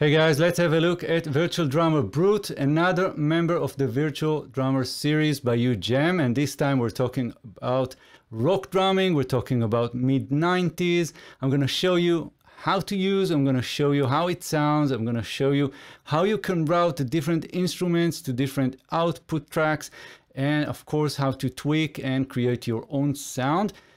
Hey guys, let's have a look at Virtual Drummer Brute, another member of the Virtual Drummer series by UJAM. And this time we're talking about rock drumming, we're talking about mid 90s. I'm going to show you how to use, I'm going to show you how it sounds, I'm going to show you how you can route the different instruments to different output tracks, and of course, how to tweak and create your own sound.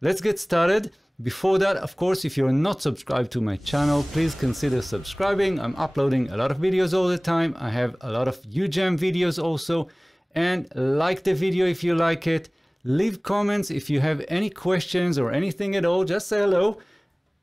Let's get started. Before that, of course, if you're not subscribed to my channel, please consider subscribing. I'm uploading a lot of videos all the time. I have a lot of UJAM videos also. And like the video if you like it. Leave comments if you have any questions or anything at all. Just say hello.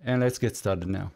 And let's get started now.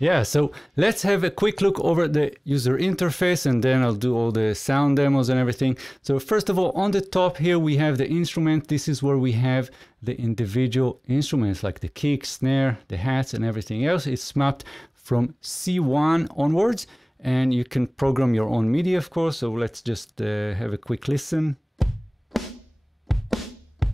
Yeah, so let's have a quick look over the user interface and then I'll do all the sound demos and everything. So first of all, on the top here, we have the instrument. This is where we have the individual instruments like the kick, snare, the hats and everything else. It's mapped from C1 onwards and you can program your own MIDI, of course. So let's just uh, have a quick listen.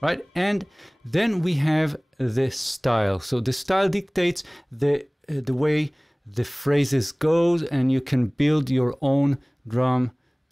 Right? And then we have the style. So the style dictates the uh, the way the phrases goes, and you can build your own drum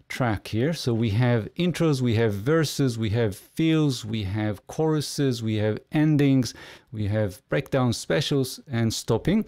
track here. So we have intros, we have verses, we have fills, we have choruses, we have endings, we have breakdown specials and stopping.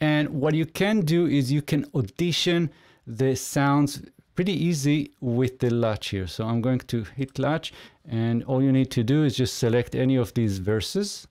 And what you can do is you can audition the sounds pretty easy with the latch here. So I'm going to hit latch and all you need to do is just select any of these verses.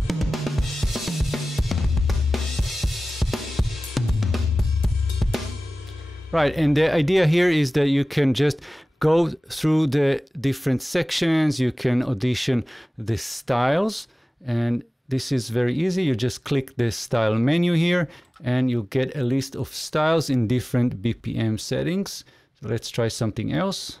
Right, and the idea here is that you can just go through the different sections. You can audition the styles and this is very easy. You just click the style menu here and you get a list of styles in different BPM settings. So let's try something else.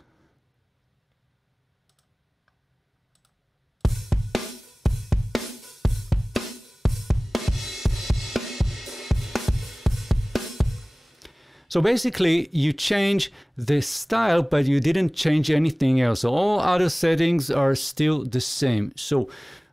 So basically you change the style, but you didn't change anything else. All other settings are still the same. So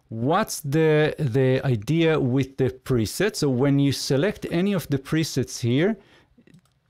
what's the, the idea with the preset? So when you select any of the presets here,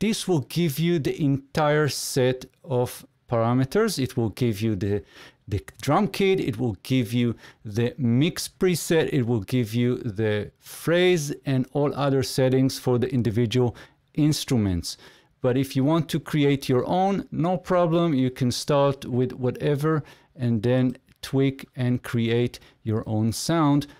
this will give you the entire set of parameters. It will give you the, the drum kit, it will give you the mix preset, it will give you the phrase and all other settings for the individual instruments. But if you want to create your own, no problem. You can start with whatever and then tweak and create your own sound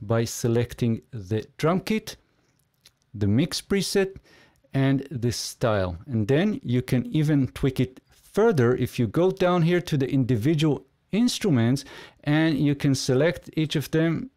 by selecting the drum kit, the mix preset, and the style. And then you can even tweak it further if you go down here to the individual instruments and you can select each of them,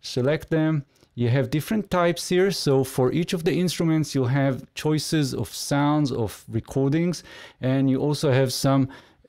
select them, you have different types here. So for each of the instruments, you have choices of sounds, of recordings, and you also have some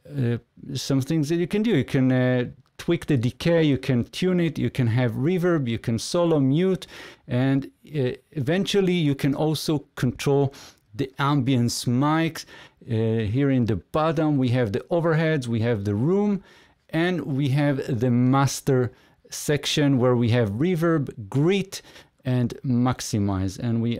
uh, some things that you can do. You can uh, tweak the decay, you can tune it, you can have reverb, you can solo mute, and uh, eventually you can also control the ambience mics. Uh, here in the bottom, we have the overheads, we have the room, and we have the master section where we have reverb, grit, and maximize. And we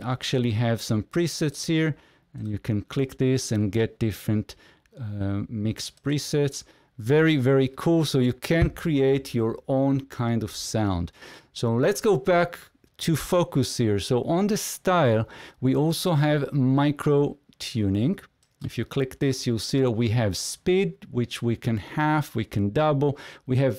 actually have some presets here, and you can click this and get different uh, mix presets. Very, very cool. So you can create your own kind of sound. So let's go back to focus here. So on the style, we also have micro tuning. If you click this, you'll see that we have speed, which we can half, we can double. We have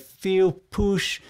feel, push,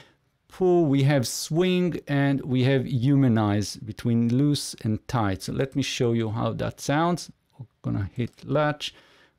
pull, we have swing, and we have humanize between loose and tight. So let me show you how that sounds. I'm gonna hit latch,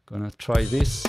gonna try this.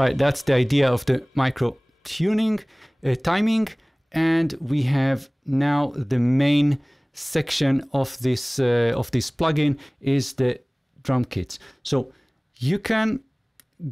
Right, that's the idea of the micro tuning, uh, timing, and we have now the main section of this uh, of this plugin is the drum kits. So you can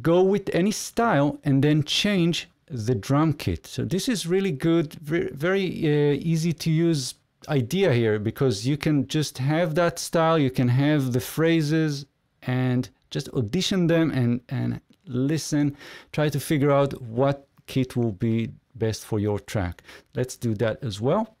go with any style and then change the drum kit. So this is really good, very, uh, easy to use idea here because you can just have that style, you can have the phrases and just audition them and, and listen, try to figure out what kit will be best for your track. Let's do that as well.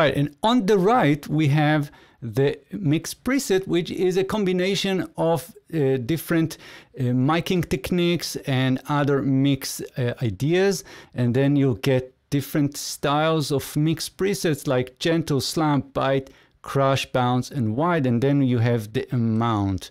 Right, and on the right we have the mix preset, which is a combination of uh, different uh, miking techniques and other mix uh, ideas. And then you'll get different styles of mix presets like gentle, slump, bite, crush, bounce, and wide. And then you have the amount.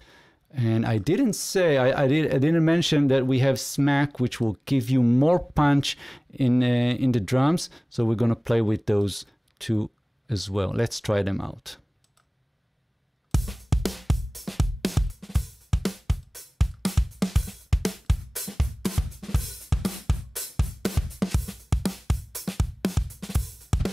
And I didn't say, I, I, did, I didn't mention that we have smack, which will give you more punch in, uh, in the drums. So we're gonna play with those two as well. Let's try them out.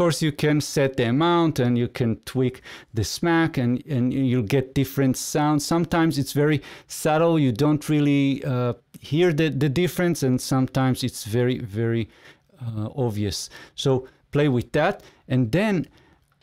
Course, you can set the amount and you can tweak the smack and, and you'll get different sounds. Sometimes it's very subtle. You don't really uh, hear the, the difference. And sometimes it's very, very uh, obvious. So play with that. And then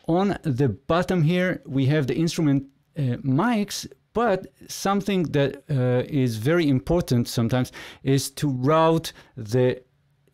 on the bottom here, we have the instrument uh, mics, but something that uh, is very important sometimes is to route the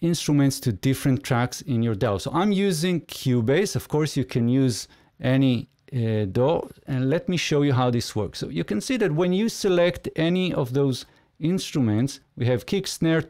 instruments to different tracks in your DAW. So I'm using Cubase. Of course, you can use any uh, DAW. And let me show you how this works. So you can see that when you select any of those instruments, we have kick, snare,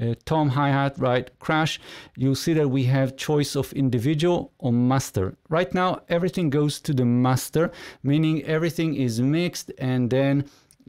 uh, tom, hi-hat, right, crash, you'll see that we have choice of individual or master. Right now, everything goes to the master, meaning everything is mixed and then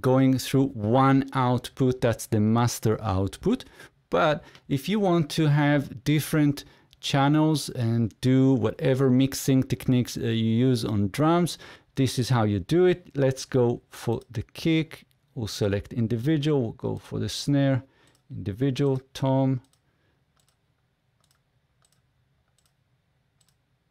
going through one output, that's the master output. But if you want to have different channels and do whatever mixing techniques uh, you use on drums, this is how you do it. Let's go for the kick. We'll select individual. We'll go for the snare, individual, tom.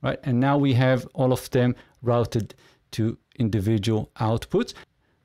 Right, and now we have all of them routed to individual outputs.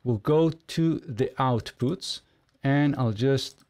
We'll go to the outputs and I'll just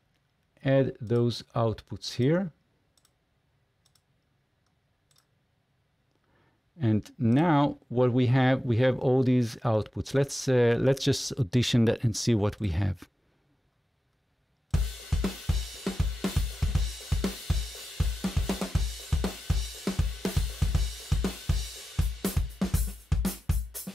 add those outputs here. And now what we have, we have all these outputs. Let's, uh, let's just audition that and see what we have.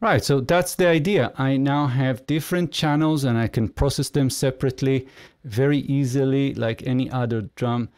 Right, so that's the idea. I now have different channels and I can process them separately very easily like any other drum.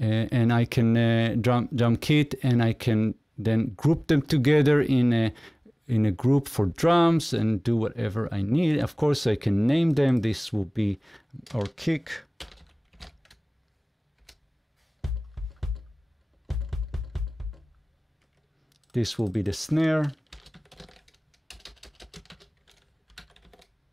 Uh, and I can uh, drum, drum kit and I can then group them together in a in a group for drums and do whatever I need. Of course, I can name them. This will be our kick. This will be the snare.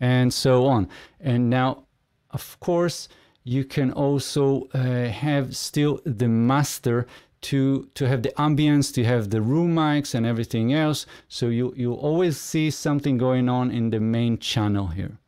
And so on. And now, of course, you can also uh, have still the master to to have the ambience to have the room mics and everything else. So you you always see something going on in the main channel here.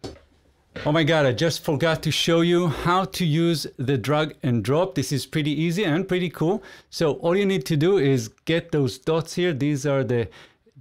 Oh my god i just forgot to show you how to use the drag and drop. This is pretty easy and pretty cool. So all you need to do is get those dots here. These are the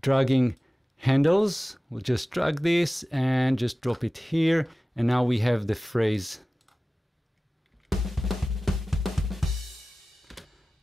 dragging handles we'll just drag this and just drop it here and now we have the phrase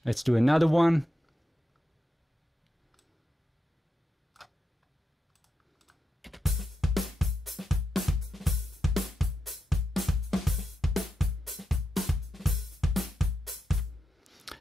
Let's do another one.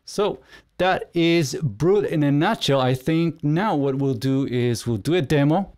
So that is Brute in a nutshell. I think now what we'll do is we'll do a demo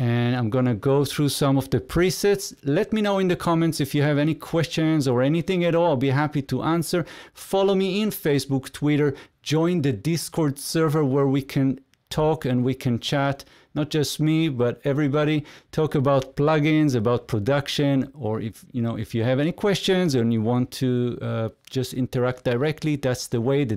and I'm gonna go through some of the presets. Let me know in the comments if you have any questions or anything at all. I'll be happy to answer. Follow me in Facebook, Twitter, join the Discord server where we can talk and we can chat. Not just me, but everybody talk about plugins, about production, or if you know if you have any questions and you want to uh, just interact directly, that's the way. The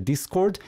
Discord.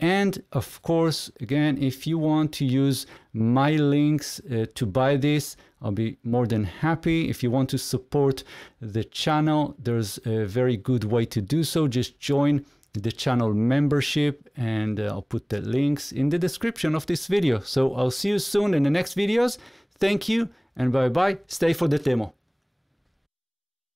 And of course, again, if you want to use my links uh, to buy this, I'll be more than happy. If you want to support the channel, there's a very good way to do so. Just join the channel membership and uh, I'll put the links in the description of this video. So I'll see you soon in the next videos. Thank you and bye bye. Stay for the demo.